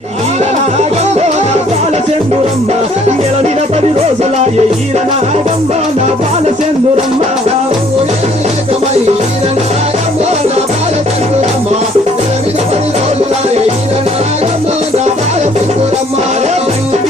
ఈరనాగంలో నా బాలచంద్రమ్మ నెలవిన పది రోజులాయే ఈరనాగంలో నా బాలచంద్రమ్మ.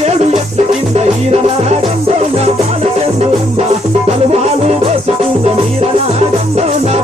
ఏడు ఎట్ల కింద ఈరనాగంలో నా పోసుకుంద నా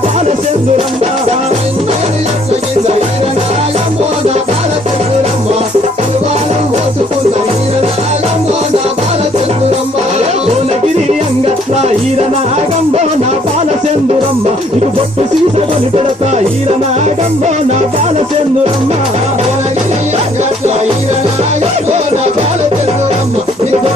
ఈరనాగంలో నా బాలచంద్రమ్మ. ఇటు బొట్టు సీసలు పెడతా ఈరనాగంలో నా బాలచంద్రమ్మ. బొట్టు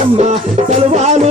బాలచంద్రమ్మ తలువాలు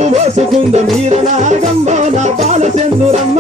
మీర నాగమ్మ నా బాలచంద్రమ్మ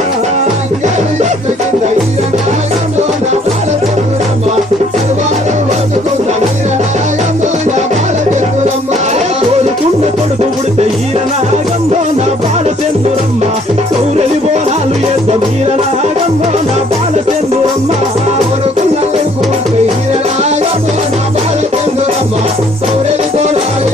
కోరుకున్న కొడుకు పుడితే నాగమ్మ నా బాలచంద్రమ్మ సౌరలి బోనాలు ఏదో మీర నా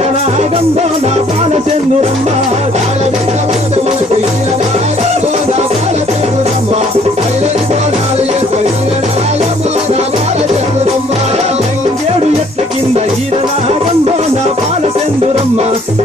ఏద్ద ఈరనాగంలో నా బాలచంద్రమ్మ. ఏడు ఎట్ల కింద ఈరనాగంలో నా బాలచంద్రమ్మ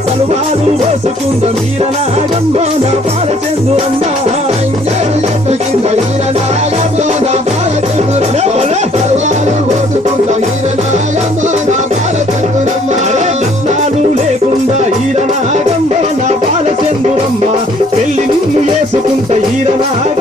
సలువాలు పోసుకుంద ఈరనాగంలో నా పాల రత్నాలు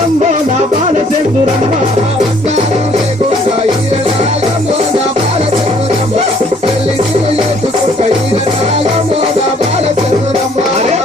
ఈరనాగంలో నా బాలచంద్రమ్మ అరే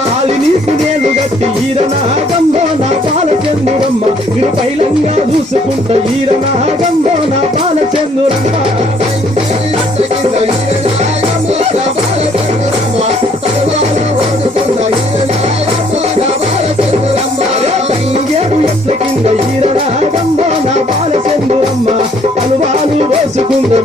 ఈరనాగంలో నా బాలచంద్రమ్మ మీరు పైలంగా చూసుకుంట ఈరనాగంలో నా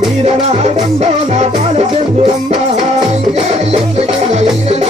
వీరణ ఆడంబో నా పాల చెందురమ్మ వీరణ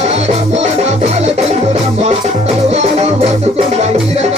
నా పాల చెందురమ్మ. తరువాలో వసుకున్న వీరణ